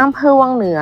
อำเภอวังเหนือ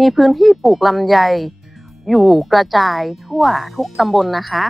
มีพื้นที่ปลูกลำไย อยู่กระจายทั่วทุกตำบลนะคะ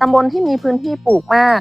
ตำบลที่มีพื้นที่ปลูกมาก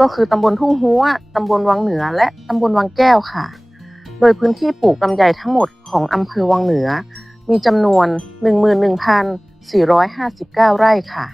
ก็คือตำบลทุ่งหัวตำบลวังเหนือ และตำบลวังแก้วค่ะ โดยพื้นที่ปลูกลำไยทั้งหมดของอำเภอวังเหนือ มีจำนวน 11,459 ไร่ค่ะ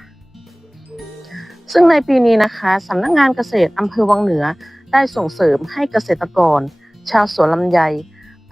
ซึ่งในปีนี้นะคะสำนักงานเกษตรอำเภอวังเหนือได้ส่งเสริมให้เกษตรกร ชาวสวนลำไย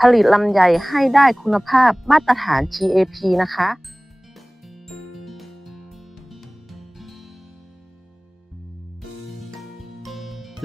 ผลิตลำไยให้ได้คุณภาพมาตรฐาน GAP นะคะ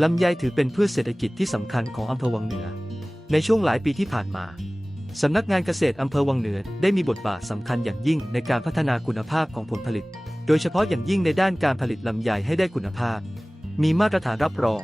ลำไยถือเป็นพืชเศรษฐกิจที่สำคัญของอำเภอวังเหนือ ในช่วงหลายปีที่ผ่านมาสำนักงานเกษตรอำเภอวังเหนือได้มีบทบาทสำคัญอย่างยิ่งในการพัฒนาคุณภาพของผลผลิต โดยเฉพาะอย่างยิ่งในด้านการผลิตลำไยให้ได้คุณภาพ มีมาตรฐานรับรอง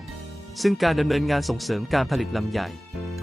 ซึ่งการดำเนินงานส่งเสริมการผลิตลำไย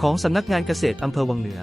ของสำนักงานเกษตรอำเภอวังเหนือ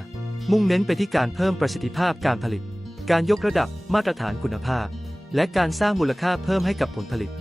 มุ่งเน้นไปที่การเพิ่มประสิทธิภาพการผลิต การยกระดับมาตรฐานคุณภาพ และการสร้างมูลค่าเพิ่มให้กับผลผลิต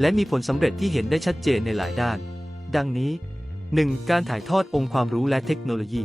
และมีผลสำเร็จที่เห็นได้ชัดเจนในหลายด้าน ดังนี้ 1. การถ่ายทอดองค์ความรู้และเทคโนโลยี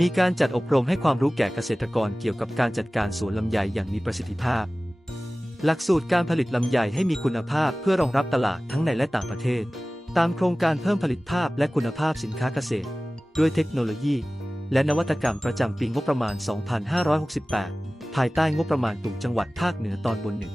มีการจัดอบรมให้ความรู้แก่เกษตรกรเกี่ยวกับการจัดการสวนลำไยอย่างมีประสิทธิภาพ หลักสูตรการผลิตลำไยให้มีคุณภาพเพื่อรองรับตลาดทั้งในและต่างประเทศ ตามโครงการเพิ่มผลิตภาพและคุณภาพสินค้าเกษตร ด้วยเทคโนโลยี และนวัตกรรมประจำปีงบประมาณ 2568 ภายใต้งบประมาณกลุ่มจังหวัดภาคเหนือตอนบนหนึ่ง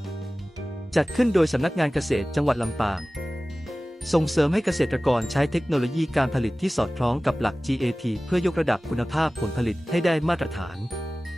จัดขึ้นโดยสำนักงานเกษตรจังหวัดลำปาง ส่งเสริมให้เกษตรกรใช้เทคโนโลยีการผลิตที่สอดคล้องกับหลัก GAP เพื่อยกระดับคุณภาพผลผลิตให้ได้มาตรฐาน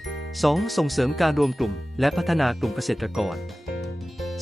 2. ส่งเสริมการรวมกลุ่ม และพัฒนากลุ่มเกษตรกร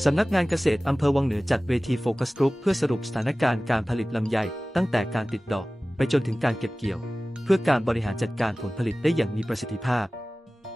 สำนักงานเกษตรอำเภอวังเหนือจัดเวทีโฟกัสกรุ๊ปเพื่อสรุปสถานการณ์การผลิตลำไย ตั้งแต่การติดดอกไปจนถึงการเก็บเกี่ยว เพื่อการบริหารจัดการผลผลิตได้อย่างมีประสิทธิภาพ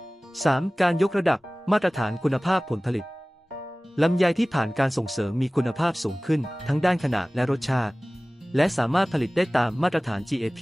3. การยกระดับมาตรฐานคุณภาพผลผลิตลำไยที่ผ่านการส่งเสริมมีคุณภาพสูงขึ้น ทั้งด้านขนาดและรสชาติ และสามารถผลิตได้ตามมาตรฐาน GAP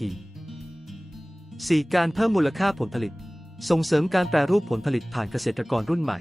4. การเพิ่มมูลค่าผลผลิต ส่งเสริมการแปรรูปผลผลิตผ่านเกษตรกรรุ่นใหม่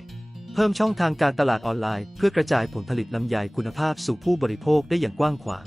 เพิ่มช่องทางการตลาดออนไลน์ เพื่อกระจายผลผลิตลำไยคุณภาพสู่ผู้บริโภคได้อย่างกว้างขวาง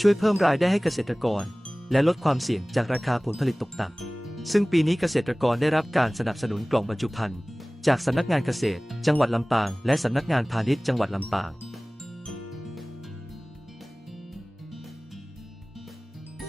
ช่วยเพิ่มรายได้ให้เกษตรกร และลดความเสี่ยงจากราคาผลผลิตตกต่ำซึ่งปีนี้เกษตรกรได้รับการสนับสนุนกล่องบรรจุภัณฑ์จากสำนักงานเกษตร จังหวัดลำปาง และสำนักงานพาณิชย์จังหวัดลำปาง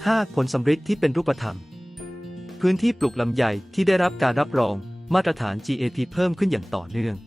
5. ผลสำฤทธิ์ที่เป็นรูปธรรม พื้นที่ปลูกลำไยที่ได้รับการรับรองมาตรฐาน GAP เพิ่มขึ้นอย่างต่อเนื่อง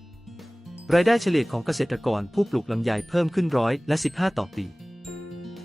รายได้เฉลี่ยของเกษตรกรผู้ปลูกลำไยเพิ่มขึ้นร้อยและ15 ต่อปี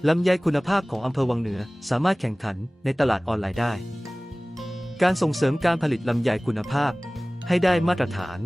ลำไยคุณภาพของอำเภอวังเหนือสามารถแข่งขันในตลาดออนไลน์ได้ การส่งเสริมการผลิตลำไยคุณภาพ ให้ได้มาตรฐาน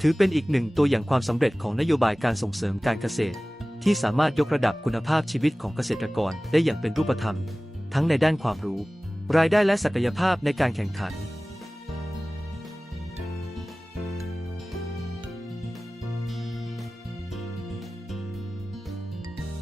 ถือเป็นอีกหนึ่งตัวอย่างความสำเร็จของนโยบายการส่งเสริมการเกษตร ที่สามารถยกระดับคุณภาพชีวิตของเกษตรกรได้อย่างเป็นรูปธรรม ทั้งในด้านความรู้ รายได้และศักยภาพในการแข่งขัน